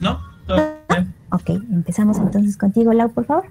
¿No? Ok, empezamos entonces contigo, Lau, por favor.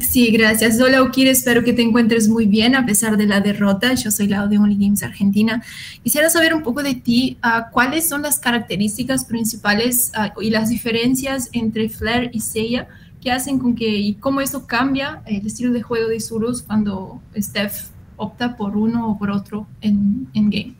Sí, gracias. Hola, Ukir. Espero que te encuentres muy bien a pesar de la derrota. Yo soy Lau de Only Games Argentina. Quisiera saber un poco de ti. Uh, ¿Cuáles son las características principales uh, y las diferencias entre Flair y Seiya que hacen con que y cómo eso cambia el estilo de juego de Isurus cuando Steph opta por uno o por otro en, en game?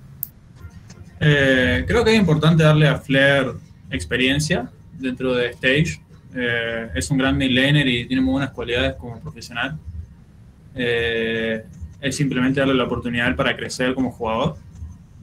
Eh, creo que es importante darle a Flair experiencia dentro de Stage eh, es un gran midlaner y tiene muy buenas cualidades como profesional. Eh, es simplemente darle la oportunidad para crecer como jugador.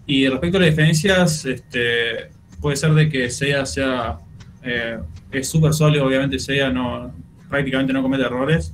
Y respecto a las diferencias, este, puede ser de que Seiya sea, eh, es súper sólido, obviamente Seiya no, prácticamente no comete errores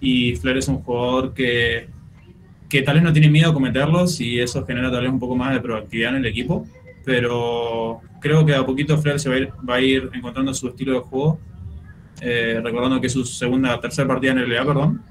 y Flair es un jugador que, que tal vez no tiene miedo a cometerlos y eso genera tal vez un poco más de proactividad en el equipo, pero creo que a poquito Flair se va a ir, va a ir encontrando su estilo de juego eh, recordando que es su segunda, tercera partida en el LA, perdón.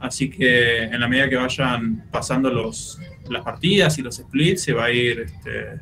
Así que en la medida que vayan pasando los, las partidas y los splits, se va a ir, este,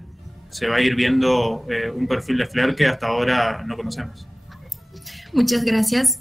se va a ir viendo eh, un perfil de Flair que hasta ahora no conocemos. Muchas gracias.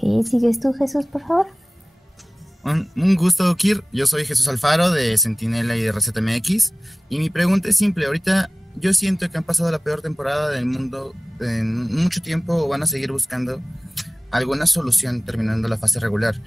¿Qué sigues tú, Jesús, por favor? Un, gusto, Kir. Yo soy Jesús Alfaro de Sentinela y de RZMX. Y mi pregunta es simple. Ahorita yo siento que han pasado la peor temporada del mundo en mucho tiempo o van a seguir buscando alguna solución terminando la fase regular.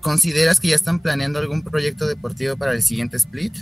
¿Consideras que ya están planeando algún proyecto deportivo para el siguiente split?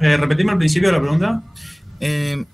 Eh, al principio de la pregunta. Eh,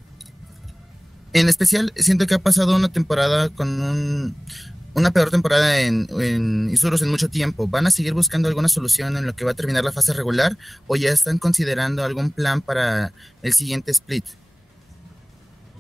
en especial, siento que ha pasado una temporada con un, una peor temporada en, en Isurus en mucho tiempo. ¿Van a seguir buscando alguna solución en lo que va a terminar la fase regular o ya están considerando algún plan para el siguiente split?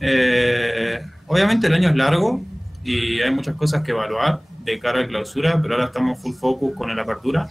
Eh, obviamente el año es largo y hay muchas cosas que evaluar de cara a clausura, pero ahora estamos full focus con la apertura.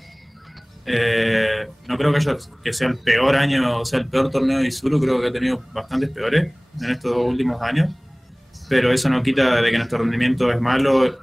Eh, no creo que, haya, sea el peor año, o sea, el peor torneo de Isuru, creo que ha tenido bastantes peores en estos últimos años, pero eso no quita de que nuestro rendimiento es malo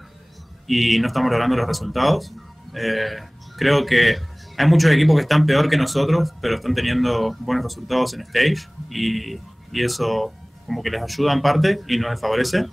y no estamos logrando los resultados. Eh, creo que hay muchos equipos que están peor que nosotros, pero están teniendo buenos resultados en stage y, y eso como que les ayuda en parte y nos favorece.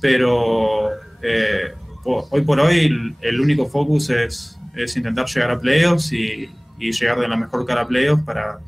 Pero eh, hoy por hoy el, único focus es, es, intentar llegar a playoffs y, y, llegar de la mejor cara a playoffs para,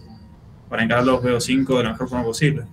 para encarar los BO5 de la mejor forma posible.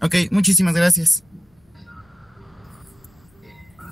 Ok, muchísimas gracias.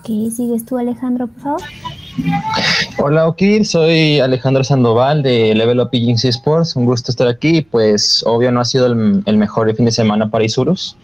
¿Qué sigues tú, Alejandro, por favor? Hola, Okir, soy Alejandro Sandoval de Level Up Agency Sports. Un gusto estar aquí. Pues, obvio, no ha sido el, mejor fin de semana para Isurus.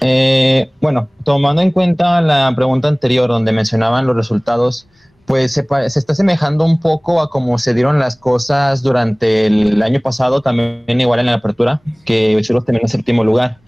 Eh, bueno, tomando en cuenta la pregunta anterior donde mencionaban los resultados, pues se, está asemejando un poco a cómo se dieron las cosas durante el año pasado, también igual en la apertura, que Isurus terminó en séptimo lugar.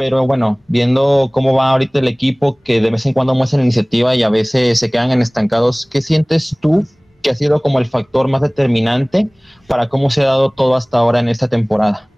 Pero bueno, viendo cómo va ahorita el equipo, que de vez en cuando muestran iniciativa y a veces se quedan en estancados, ¿qué sientes tú que ha sido como el factor más determinante para cómo se ha dado todo hasta ahora en esta temporada?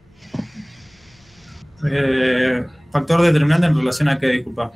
Eh, factor determinante en relación a qué, disculpa.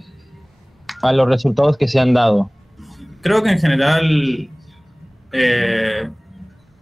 A los resultados que se han dado. Creo que en general eh,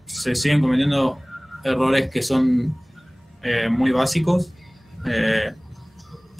se siguen cometiendo errores que son eh, muy básicos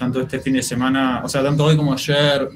tanto este fin de semana, o sea, tanto hoy como ayer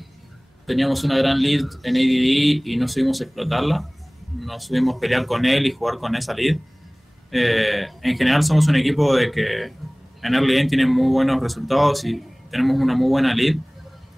teníamos una gran lead en ADD y no subimos explotarla, no subimos pelear con él y jugar con esa lead. Eh, en general somos un equipo de que en early game tiene muy buenos resultados y tenemos una muy buena lead,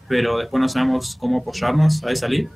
pero después no sabemos cómo apoyarnos a esa lead.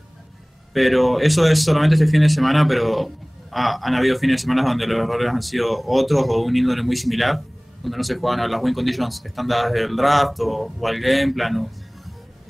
Pero eso es solamente este fin de semana, pero han habido fines de semana donde los errores han sido otros o un índole muy similar donde no se juegan las win conditions que están dadas del draft o, al game plan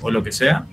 o, lo que sea.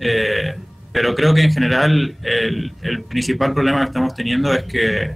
Eh, pero creo que en general el, principal problema que estamos teniendo es que,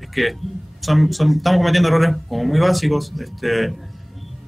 es que estamos cometiendo errores como muy básicos. Este,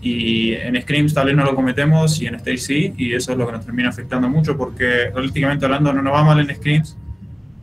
y en Screams tal vez no lo cometemos y en Stage sí, y eso es lo que nos termina afectando mucho porque realísticamente hablando no nos va mal en Screams.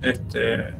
Este,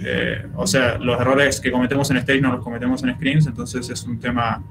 eh, o sea, los errores que cometemos en stage no los cometemos en screens, entonces es un tema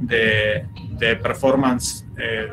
de, performance eh,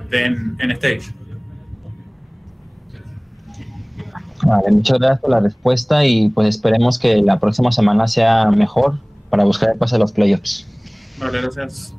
en, stage. Vale, muchas gracias por la respuesta y pues esperemos que la próxima semana sea mejor para buscar el pase de los playoffs. Vale, gracias.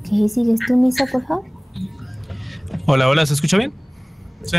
Ok, sigues tú, Misa, por favor. Hola, hola, ¿se escucha bien? Sí.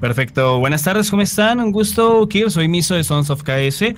Perfecto. Buenas tardes, ¿cómo están? Un gusto, Kir. Soy Miso de Sons of KS.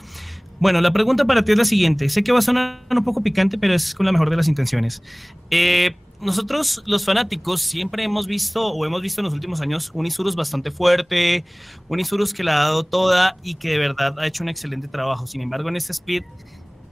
Bueno, la pregunta para ti es la siguiente. Sé que va a sonar un poco picante, pero es con la mejor de las intenciones. Eh, nosotros, los fanáticos, siempre hemos visto o hemos visto en los últimos años un Isurus bastante fuerte, un Isurus que la ha dado toda y que de verdad ha hecho un excelente trabajo. Sin embargo, en este split,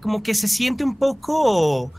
como que se siente un poco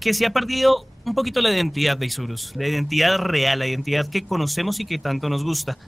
que se ha perdido un poquito la identidad de Isurus, la identidad real, la identidad que conocemos y que tanto nos gusta.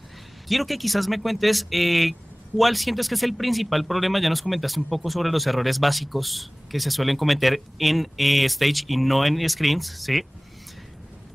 Quiero que quizás me cuentes eh, cuál sientes que es el principal problema. Ya nos comentaste un poco sobre los errores básicos que se suelen cometer en eh, stage y no en screens, ¿sí?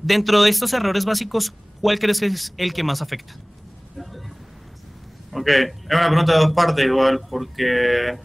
Dentro de estos errores básicos, ¿cuál crees que es el que más afecta? Ok, es una pregunta de dos partes igual, porque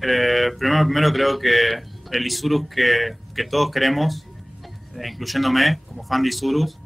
eh, primero, primero creo que el Isurus que, que todos queremos, eh, incluyéndome como fan de Isurus,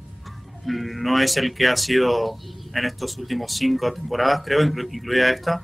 no es el que ha sido en estos últimos cinco temporadas, creo, inclu- incluida esta.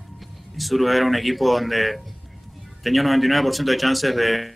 Isurus era un equipo donde tenía un 99% de chances de,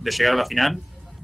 de llegar a la final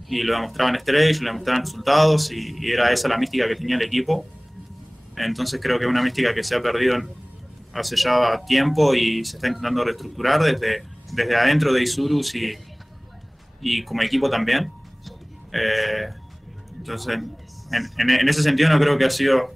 y lo demostraba en Stage, lo demostraba en resultados y, era esa la mística que tenía el equipo. Entonces creo que es una mística que se ha perdido hace ya tiempo y se está intentando reestructurar desde, desde adentro de Isurus y, y como equipo también. Eh, entonces, en, en- en ese sentido no creo que ha sido,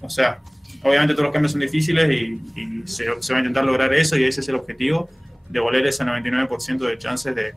o sea, obviamente todos los cambios son difíciles y, y se, se va a intentar lograr eso y ese es el objetivo, devolver ese 99% de chances de,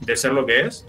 de ser lo que es.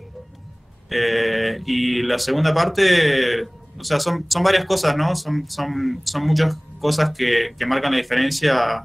Eh, y la segunda parte, o sea, son, son varias cosas, ¿no? Son, son, son muchas cosas que, que marcan la diferencia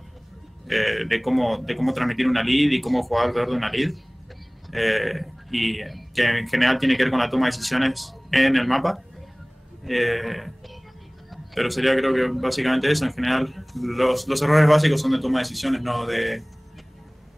eh, de, cómo, de cómo transmitir una lead y cómo jugar alrededor de una lead. Eh, y que en general tiene que ver con la toma de decisiones en el mapa. Eh, pero sería creo que básicamente eso. En general, los, los errores básicos son de toma de decisiones, no de,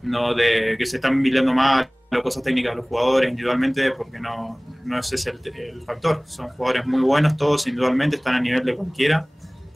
no de que se están midiendo mal o cosas técnicas de los jugadores individualmente, porque no, no ese es el, el factor. Son jugadores muy buenos, todos individualmente, están a nivel de cualquiera.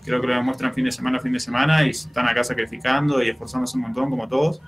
Creo que lo demuestran fin de semana fin de semana y están acá sacrificando y esforzándose un montón, como todos.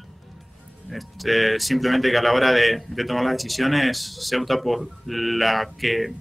Este, simplemente que a la hora de, de tomar las decisiones se opta por la que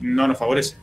no nos favorece.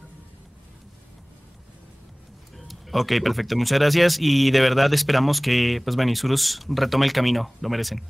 Ok, perfecto, muchas gracias y de verdad esperamos que pues bueno, Isurus retome el camino, lo merecen.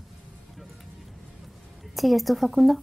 ¿Sigues tú, Facundo?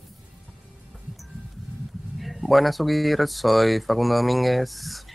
Buenas, Ugir, soy Facundo Domínguez.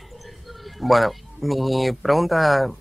Bueno, mi pregunta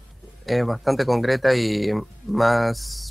es bastante concreta y más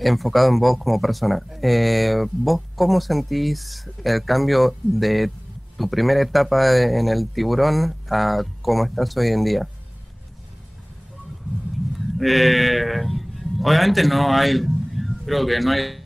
enfocado en vos como persona. Eh, ¿Vos cómo sentís el cambio de tu primera etapa en el tiburón a cómo estás hoy en día? Eh, obviamente no hay, creo que no hay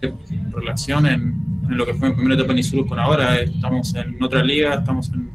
relación en, lo que fue mi primera etapa en Isurus con ahora. Estamos en otra liga, estamos en,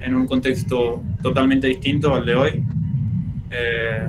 en un contexto totalmente distinto al de hoy. Eh,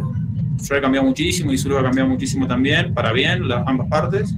yo he cambiado muchísimo, Isurus ha cambiado muchísimo también, para bien, las, ambas partes.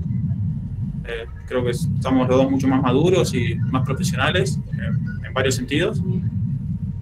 Eh, creo que estamos los dos mucho más maduros y más profesionales eh, en varios sentidos.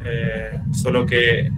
Eh, solo que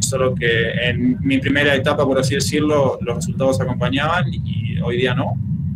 solo que en mi primera etapa, por así decirlo, los resultados acompañaban y hoy día no.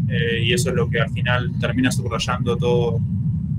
Eh, y eso es lo que al final termina subrayando todo,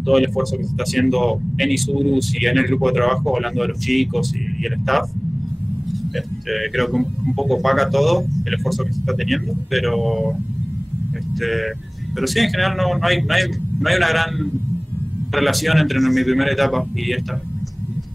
todo el esfuerzo que se está haciendo en Isurus y en el grupo de trabajo, hablando de los chicos y, y el staff. Este, creo que un, un, poco opaca todo el esfuerzo que se está teniendo, pero, este, pero sí, en general no, no, hay, no, hay, no hay una gran relación entre mi primera etapa y esta.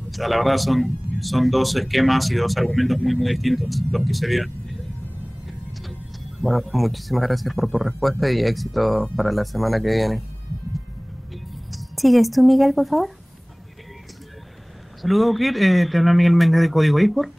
O sea, la verdad son, son dos esquemas y dos argumentos muy, muy distintos los que se viven. Bueno, muchísimas gracias por tu respuesta y éxito para la semana que viene. ¿Sigues tú, Miguel, por favor? Saludos, Kir. Eh, te habla Miguel Méndez de Código eSport.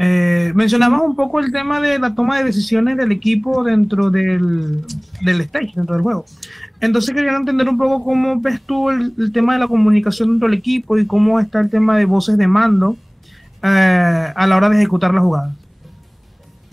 Eh, mencionabas un poco el tema de la toma de decisiones del equipo dentro del, del stage, dentro del juego. Entonces quería entender un poco cómo ves tú el, el, tema de la comunicación dentro del equipo y cómo está el tema de voces de mando eh, a la hora de ejecutar la jugada.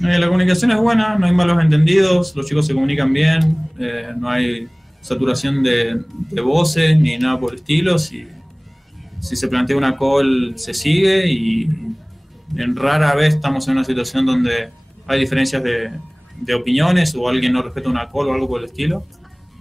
Eh, la comunicación es buena, no hay malos entendidos, los chicos se comunican bien, eh, no hay saturación de, de, voces ni nada por el estilo. Si, si se plantea una call, se sigue y en rara vez estamos en una situación donde hay diferencias de, de opiniones o alguien no respeta una call o algo por el estilo.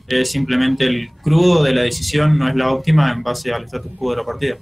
es simplemente el crudo de la decisión, no es la óptima en base al status quo de la partida.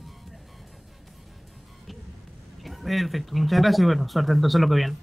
Perfecto, muchas gracias y bueno, suerte entonces lo que viene.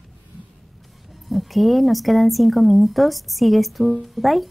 Ok, nos quedan cinco minutos. ¿Sigues tú, Dai?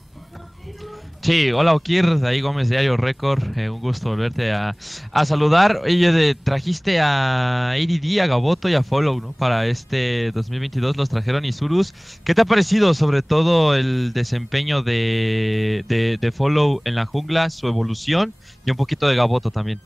Sí, hola Okir, ahí Gómez de Ayo Record, eh, un gusto volverte a, a saludar. Oye, de- trajiste a ADD, a Gaboto y a Follow, ¿no? Para este 2022 los trajeron Isurus. ¿Qué te ha parecido sobre todo el desempeño de, de, de Follow en la jungla, su evolución y un poquito de Gaboto también?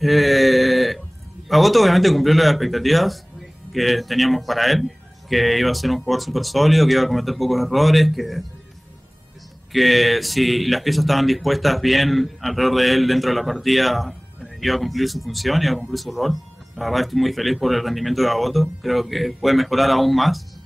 Eh, Agoto obviamente cumplió las expectativas que teníamos para él, que iba a ser un jugador súper sólido, que iba a cometer pocos errores, que, que si las piezas estaban dispuestas bien alrededor de él dentro de la partida, eh, iba a cumplir su función, iba a cumplir su rol. La verdad estoy muy feliz por el rendimiento de Agoto, creo que puede mejorar aún más.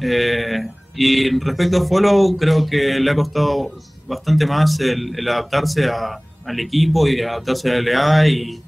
Eh, y respecto a Follow, creo que le ha costado bastante más el, adaptarse al equipo y adaptarse a la LA y,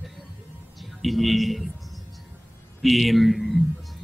y, y,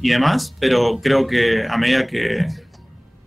y demás, pero creo que a medida que,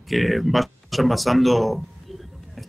que vayan pasando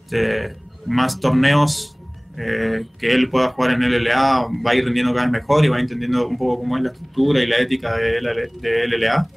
este, más torneos eh, que él pueda jugar en LLA, va a ir rindiendo cada vez mejor y va entendiendo un poco cómo es la estructura y la ética de, LL de LLA,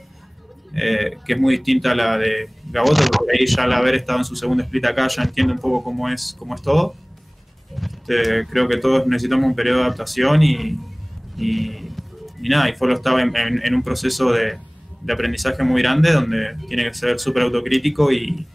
eh, que es muy distinta a la de Gaboto, porque ahí ya al haber estado en su segundo split acá ya entiende un poco cómo es, cómo es todo. Este, creo que todos necesitamos un periodo de adaptación y, y, y nada, y Folo estaba en, en- en un proceso de, de aprendizaje muy grande donde tiene que ser súper autocrítico y,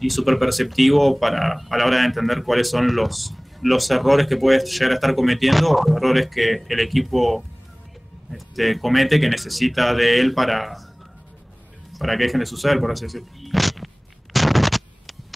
y súper perceptivo para, a la hora de entender cuáles son los, los errores que puede llegar a estar cometiendo o los errores que el equipo este, comete que necesita de él para, para que dejen de suceder, por así decirlo.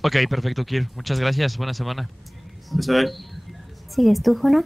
Ok, perfecto, Kir. Muchas gracias. Buena semana. ¿Sigues tú, Jona?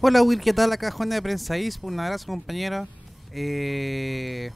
Hola Will, ¿qué tal? Acá Juana de Prensa ISP, un abrazo compañero. Eh,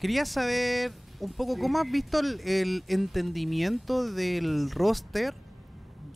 quería saber un poco cómo has visto el, el entendimiento del roster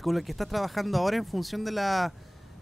con el que estás trabajando ahora en función de las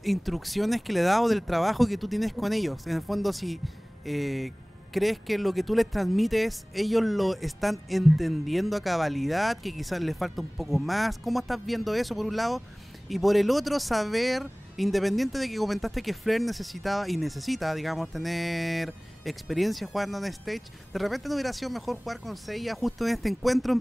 instrucciones que le da o del trabajo que tú tienes con ellos. En el fondo, si eh, crees que lo que tú les transmites, ellos lo están entendiendo a cabalidad, que quizás les falta un poco más. ¿Cómo estás viendo eso por un lado? Y por el otro, saber, independiente de que comentaste que Flair necesitaba y necesita, digamos, tener experiencia jugando en stage, de repente no hubiera sido mejor jugar con Seiya justo en este encuentro en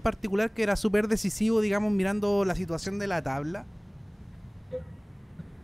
particular que era súper decisivo, digamos, mirando la situación de la tabla.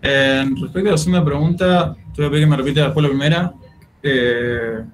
Eh, respecto a la segunda pregunta, te a pedir que me repita después la primera. Eh,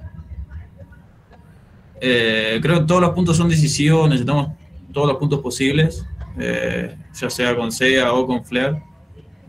eh, creo que todos los puntos son decisivos, necesitamos todos los puntos posibles, ya sea con Seiya o con Flair.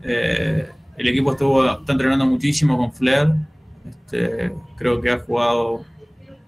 El equipo estuvo, está entrenando muchísimo con Flair. Este, creo que ha jugado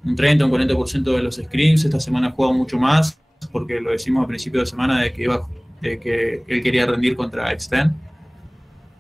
un 30 o un 40% de los scrims. Esta semana ha jugado mucho más, porque lo decimos a principio de semana de que, iba, de que él quería rendir contra Extend.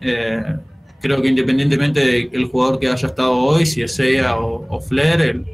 Eh, creo que independientemente del jugador que haya estado hoy, si es Seiya o, o Flair, el,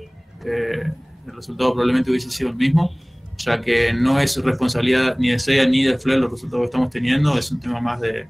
eh, el resultado probablemente hubiese sido el mismo, ya que no es responsabilidad ni de Seiya ni de Flair los resultados que estamos teniendo, es un tema más de,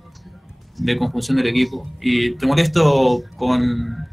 de conjunción del equipo. Y te molesto con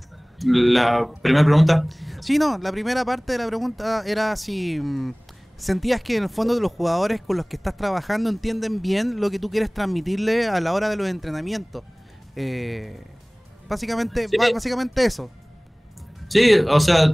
la primera pregunta. Sí, no, la primera parte de la pregunta era si mm, sentías que en el fondo los jugadores con los que estás trabajando entienden bien lo que tú quieres transmitirle a la hora de los entrenamientos. Eh, básicamente, Sí. básicamente eso. Sí, o sea,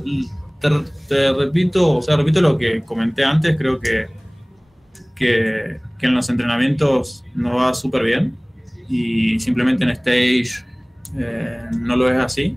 te, te repito, o sea, repito lo que comenté antes, creo que, que, que en los entrenamientos no va súper bien y simplemente en stage eh, no lo es así.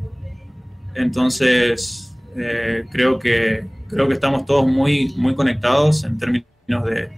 Entonces, eh, creo que creo que estamos todos muy, muy conectados en términos de,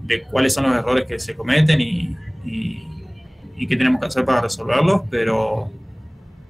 de, cuáles son los errores que se cometen y, y, qué tenemos que hacer para resolverlos, pero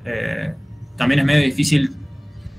eh, también es medio difícil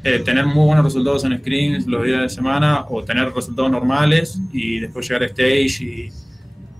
eh, tener muy buenos resultados en screens los días de semana o tener resultados normales y después llegar a stage y,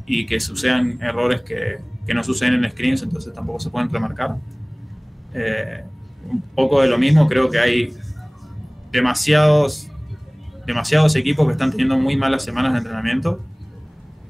y que sucedan errores que, que no suceden en screens, entonces tampoco se pueden remarcar. Un poco de lo mismo, creo que hay demasiados, demasiados equipos que están teniendo muy malas semanas de entrenamiento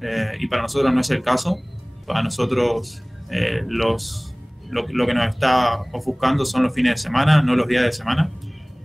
eh, y para nosotros no es el caso. Para nosotros eh, los, lo, que nos está ofuscando son los fines de semana, no los días de semana.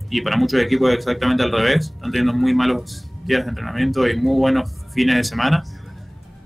Y para muchos equipos es exactamente al revés. Están teniendo muy malos días de entrenamiento y muy buenos fines de semana.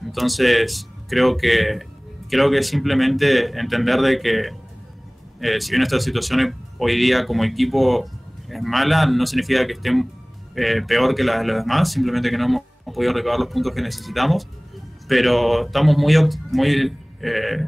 Entonces, creo que, creo que simplemente entender de que eh, si bien esta situación hoy día como equipo es mala, no significa que estén eh, peor que las de los demás, simplemente que no hemos podido recabar los puntos que necesitamos, pero estamos muy, muy eh,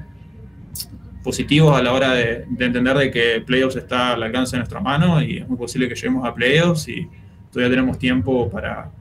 positivos a la hora de, entender de que playoffs está al alcance de nuestra mano y es muy posible que lleguemos a playoffs y todavía tenemos tiempo para,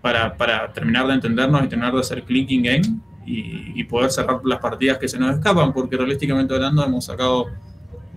para, para terminar de entendernos y terminar de hacer clicking game y, y, poder cerrar las partidas que se nos escapan, porque realísticamente hablando hemos sacado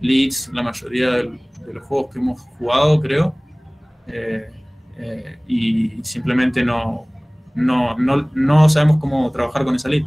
leads la mayoría de los juegos que hemos jugado, creo, eh, eh, y simplemente no, no, no, no sabemos cómo trabajar con esa lead.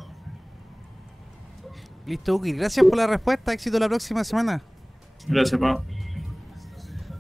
Listo, Uki. Gracias por la respuesta. Éxito la próxima semana. Gracias, Pau.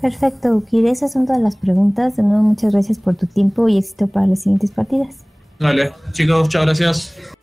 Perfecto, Uki. Esas son todas las preguntas. De nuevo, muchas gracias por tu tiempo y éxito para las siguientes partidas. Vale, chicos, muchas gracias.